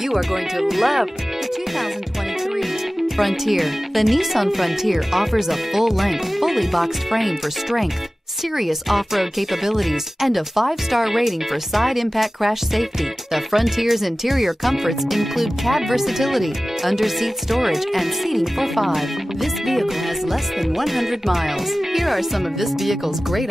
You are going to love the 2023 Frontier. The Nissan Frontier offers a full-length, fully boxed frame for strength, serious off-road capabilities, and a five-star rating for side impact crash safety. The Frontier's interior comforts include cab versatility, under-seat storage, and seating for five. This vehicle has less than 100 miles. Here are some of this vehicle's great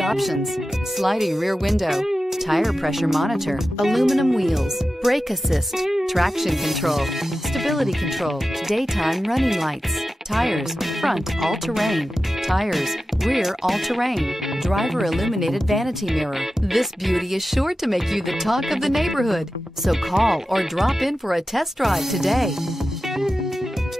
options. Sliding rear window, tire pressure monitor, aluminum wheels, brake assist, traction control, stability control, daytime running lights, tires, front all-terrain, tires, rear all-terrain, driver illuminated vanity mirror. This beauty is sure to make you the talk of the neighborhood. So call or drop in for a test drive today.